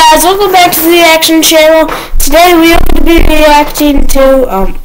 guys, welcome back to the reaction channel. Today we are going to be reacting to um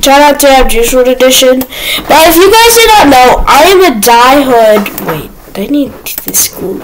try not to have Juice WRLD edition. But if you guys did not know, I am a diehard wait, I need this cool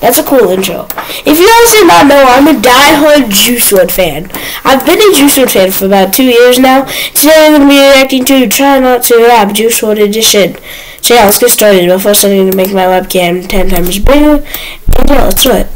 that's a cool intro. If you guys did not know, I'm a diehard Juice WRLD fan. I've been a Juice WRLD fan for about two years now. Today I'm going to be reacting to Try Not to Have Juice WRLD Edition. So yeah, let's get started. But first I'm going to make my webcam 10 times bigger. And yeah, let's do it.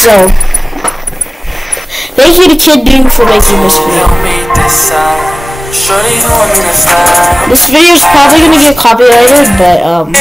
So, thank you to Kid Dude for making this video. This video is probably going to get copyrighted, but um...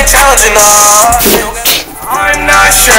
I'm not sure.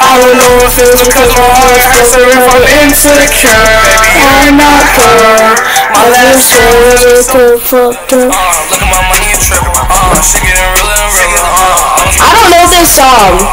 I don't know if it's because my heart hurts or if I'm insecure. I'm not sure. My last show is so fucked up. Uh, look at my money, you tripping. Uh, she getting realer and realer. Uh, I don't know this song.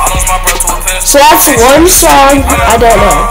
So that's one song I don't know.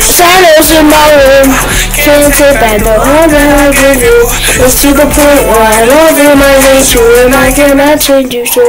Shadows in my room Can't sit back. The hard I give you It's to the point where I love you, I hate you And I cannot change you, so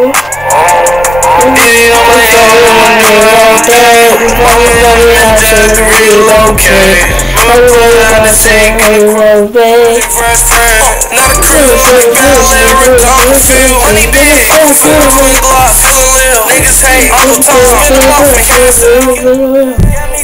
Baby, I'm a young dead Probably not to relocate Probably not to sing relocate Fresh friend, not a ballet or a dog feel Money big, feeling from the block, feeling real Niggas hate, Uncle Tom, spin them off and kiss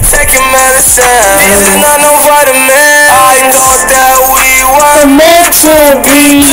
taking medicine. This is not no vitamin. I thought that we were meant to be.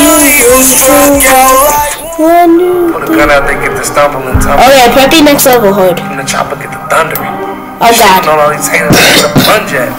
You struck out like. Put a gun out there, get the stumbling top. Oh yeah, Preppy next level, hold. And the chopper get the thundering. Oh god. On all these hands, the plunge at.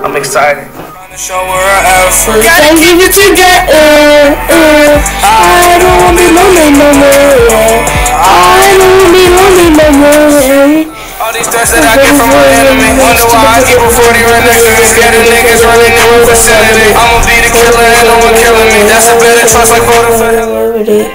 I'm excited. Show where I am. Gotta give it together. Uh, I don't wanna be lonely no more. I don't wanna be lonely no more. All these threats that I get from my enemy. Wonder why I keep a 40 right next to me. Scared of niggas running in my vicinity. I'ma be the killer and no one killing me. That's a better choice like voting for Hillary.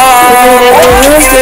Oh,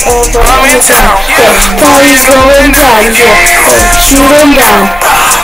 I'm in town, yeah. Party's going down, yeah. Shoot them down.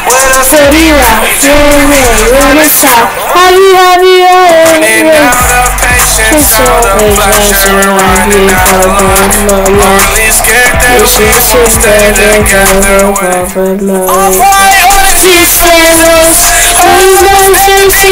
Where the city round, yeah, yeah, run it south. Have you, have you, Running out of patience, out of pleasure, running out of lonely, scared that we won't together with I'll fight all the tears fails, always my face to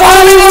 All in my head, doing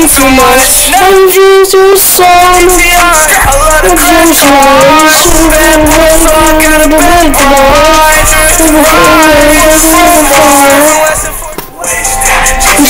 thing too much. I'm just a son of a lot of crazy hearts. Bad boys, so I gotta bad boys.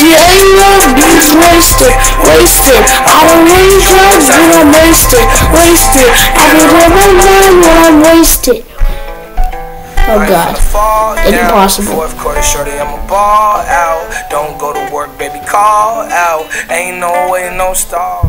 Yeah, you love these wasted, wasted. I don't really but I'm wasted, wasted. I have my mind when I'm wasted. Oh God, impossible. Fourth quarter, shorty, I'm a ball out. Don't go to work, baby, call out. Ain't no way, no stall.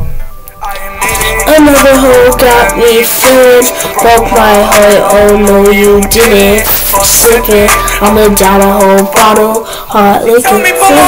Another hoe got me feeling, broke my heart, oh no you didn't. Slipping, I'ma down a whole bottle, hot liquor, full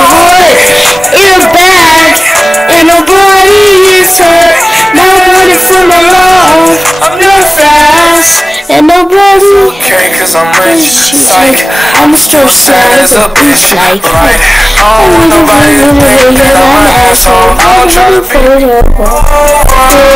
and nobody. Okay, cause I'm rich, like, I'm still sad as a bitch, like, right. I don't want nobody to think that I'm an asshole. I don't try to be. Oh,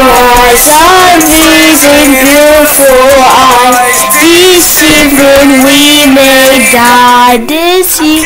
eyes are amazing, beautiful eyes. Decent when we may die this year.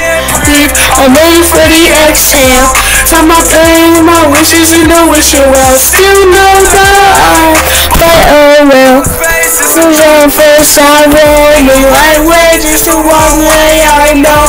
A name for the exhale. Tell my pain, my wishes, and the wishing well. Still know the first I roll the right way, just a one way I know.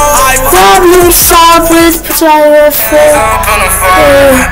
Problem solved with fair.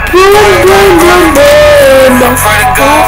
Boom, boom, boom, boom.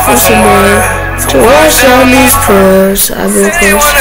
For some more to wash down these prayers. I will post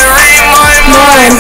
mine.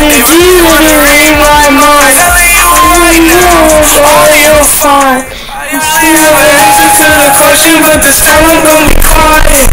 Did you really read my mind? I know all you'll find. I see no answer to the question, but this time I'm gonna be crying.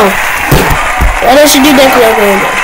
What else should do definitely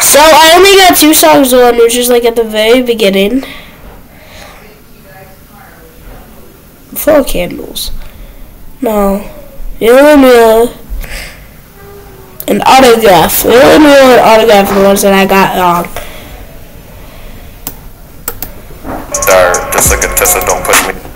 So I only got two songs on, which is like at the very beginning. Four candles. No. Illumia. An autograph. Illumia and autograph are the ones that I got wrong. Sorry, just like a Tessa, don't push me.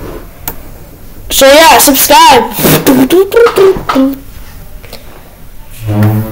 So yeah, subscribe.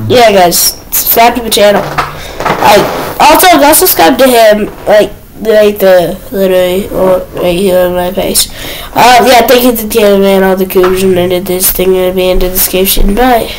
yeah, guys, subscribe to the channel. I also go subscribe to him, like right there, literally, or right here on my page. Uh, yeah, thank you to the man, all the cougars, and did this thing will be in the description. Bye.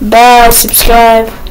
Bye. Subscribe.